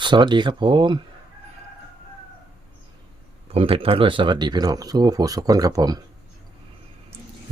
สวัสดีครับผม ผมเพชรพารวยสวัสดีพี่น้องสู้ผู้สุขคนครับผม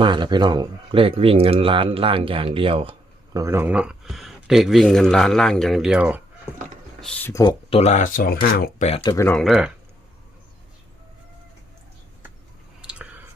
มาแล้วพี่น้อง เลขวิ่งเงินล้านล่างอย่างเดียวเนาะพี่น้องเนาะเลขวิ่งเงินล้านล่างอย่างเดียวสิบหกตุลาสองห้าหกแปดเด้อพี่น้องเด้อ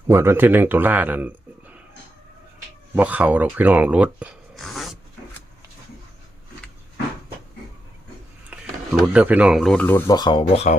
หวดวันที่หนึ่งตุลานั่นบ่เข่าดอกพี่น้องรุด หลุดเด้อพี่น้องหลุดหลุดบ่เขาบ่เขา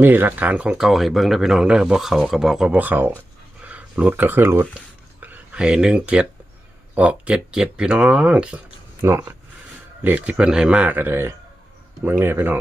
มีหลักฐานของเก่าให้เบิ่งเด้อพี่น้องเด้อบ่เขาก็บอกว่าบ่เขาหลุดก็คือหลุดให้หนึ่งเจ็ดออกเจ็ดเจ็ดพี่น้องเนาะเด็กที่เพิ่นให้มากก็เลยเบิ่งเนี่ยพี่น้อง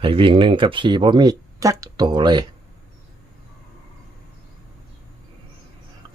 ให้วิ่งหนึ่งกับสี่บ่มีจักโตเลย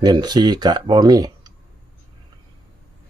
เน้นสี่กะบ่มี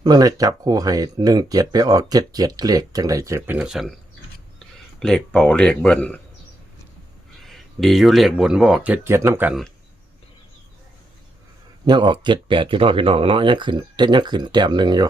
มื่อในจับคู่ให้หนึ่งเจ็ดไปออกเจ็ดเจ็ดเลขจังใดจะเป็นสันเลขเป่าเลขเบิ้ลดีอยู่เลขบนว่าออกเจ็ดเจ็ดน้ำกัน ยังออกเจ็ดแปดอยู่น้องพี่น้องเนาะยังขึ้นเต้นยังขึ้นแต้มหนึ่งอยู่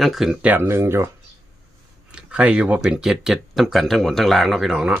ยังขึ้นแต้มหนึ่งอยู่ใครอยู่ว่าเป็นเจ็ดเจ็ดน้ำกันทั้งหมดทั้งล่างเนาะพี่น้องเนาะ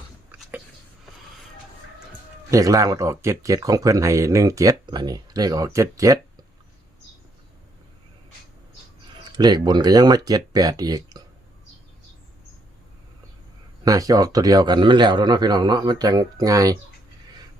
เลขล่างมันออกเจ็ดเจ็ดของเพื่อนให้หนึ่งเจ็ดมานี่เลขออกเจ็ดเจ็ด เลขบนก็ยังมาเจ็ดแปดอีกน่าจะออกตัวเดียวกันมันแล้วแล้วเนาะพี่น้องเนาะมันจะง่าย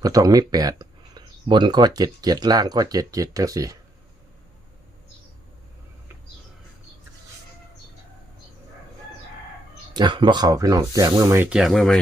ก็ต้องมีแปดบนก็เจ็ดเจ็ดล่างก็เจ็ดเจ็ดจังสี่อะบ่เขาพี่น้องแก้เมื่อไม่แก้เมื่อไม่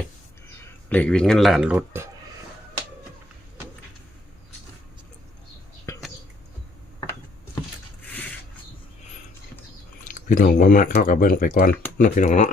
เหล็กวิ่งเงินหลานรถ พี่น้องว่ามากเข้ากับเบิ้งไปก่อนเนาะพี่น้องเนาะ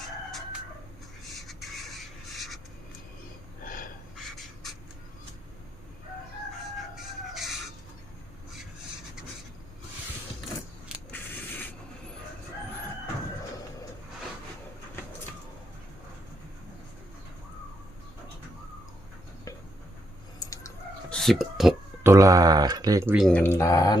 สิบหกตุลาเลขวิ่งเงินล้าน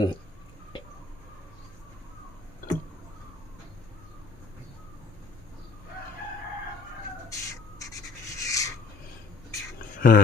ห้า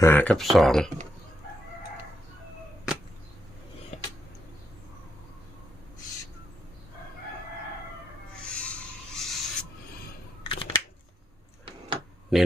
หากับสอง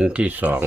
น้นที่สอง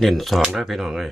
เน้นสองนะพี่น้องเลย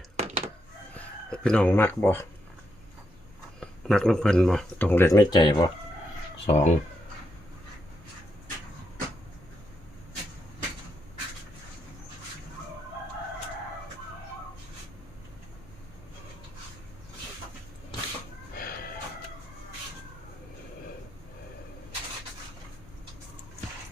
พี่น้องมักบ่มักน้ำเพลินบ่ตรงเล็กในใจบ่สอง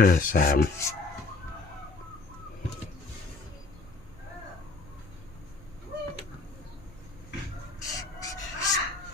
ห้าสาม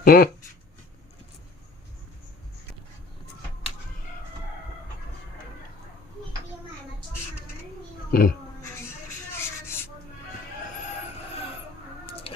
อืมอืม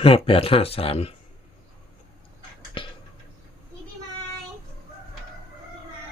ห้าแปดห้าสาม พี่ปีใหม่ปีใหม่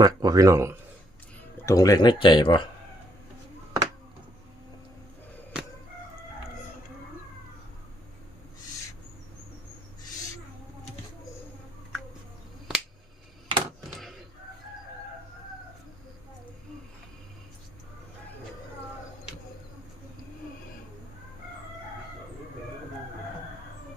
มักว่าพี่น้อง ตรงเล็กในใจปะ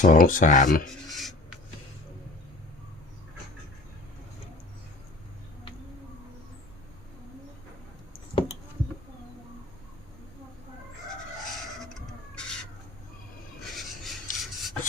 สองสาม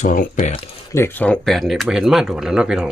สองแปดเลขสองแปดนี่บ่เห็นมาโดดแล้วเนาะพี่น้อง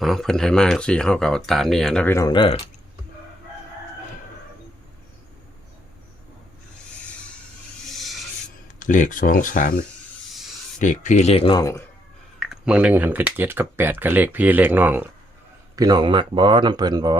อ๋อเพิ่นให้มาสี่เฮาก็เอาตามนี่นะพี่น้องเด้อเลขสองสามเลขพี่เลขน้องบางหนึ่งหันกับเจ็ดกับแปดกับเลขพี่เลขน้อง พี่น้องมักบอน้ำเพิ่นบอ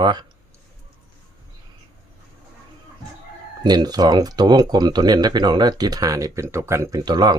เน้นสองตัววงกลมตัวเน้นนะพี่น้องได้อติดหานี่เป็นตัวกันเป็นตัวร่อง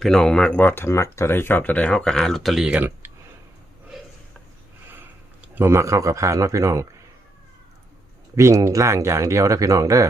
พี่น้องมักบอสทำมักจะได้ชอบจะได้เข้ากับหาลอตเตอรี่กันบ่มักเข้ากับพานเนาะพี่น้อง วิ่งล่างอย่างเดียวนะพี่น้องเด้อ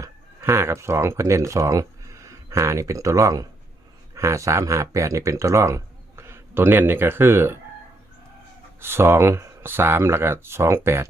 ห้ากับสองเพิ่นเน้นสองหานี่เป็นตัวร่องหาสามหาแปดนี่เป็นตัวร่อง ตัวเน้นนี่ก็คือสองสามแล้วก็สองแปด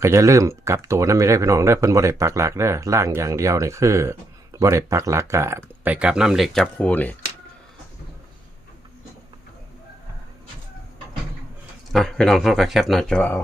ก็จะลืมกลับตัวนั้นไม่ได้พี่น้องได้เพิ่นบ่ได้ปักหลักเด้ล่างอย่างเดียวนี่คือ บ่ได้ปักหลักกะไปกับน้ำเหล็กจับคู่นี่อะพี่น้องเข้ากับแคปหน้าจอเอา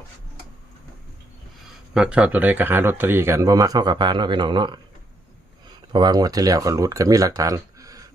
มักชอบตัวใดก็หาลอตเตอรี่กันบ่มักเข้ากับพานเนาะพี่น้องเนาะเพราะว่างวดที่แล้วก็หลุดก็มีหลักฐาน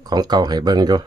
ของเก่าให้เบิ่งอยู่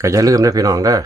ก็อย่าลืมนะพี่น้องเด้อ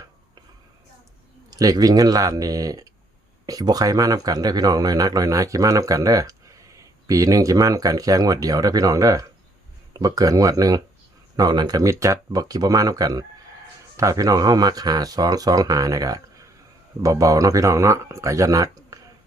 เหลขวิ่งเงินล้านนี่ขี่บ่ใครมานำกันเด้อพี่น้องน้อยนักน้อยหนาขี่มานำกันเด้อ ปีหนึ่งขี่มานกันแค่งวดเดียวเด้พี่น้องเด้อบ่เกินงวดหนึ่งนอกนั้นก็มีจัดบ่ขี่บ่มานำกัน ถ้าพี่น้องเฮามักหาสองสองหาเนี่ยก็เบาๆเนาะพี่น้องเนาะก็อย่าหนัก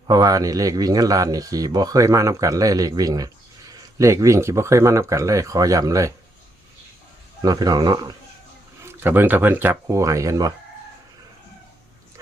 เพราะว่านี่เลขวิ่งเงินล้านนี่ขี่บ่เคยมานํกันเลยเลขวิ่งนะเลขวิ่งขี่บ่เคยมานํกันเลยขอย้ำเลยเนาะพี่น้องเนาะกับเบิ่งตะเพิ่นจับคู่ให้เห็นบ่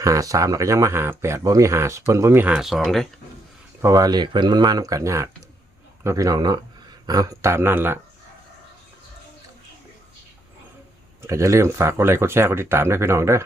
หาสามแล้วก็ยังมาหาแปดบ่มีหาเพิ่นบ่มีหาสองเด้เพราะว่าเลขเพิ่นมันมานํกันยาก นาะพี่น้องเนาะเอาตามนั่นละก็อย่าลืมฝากกดไลค์กดแชร์ก็ติดตามได้พี่น้องเด้อ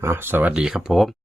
เอาสวัสดีครับผม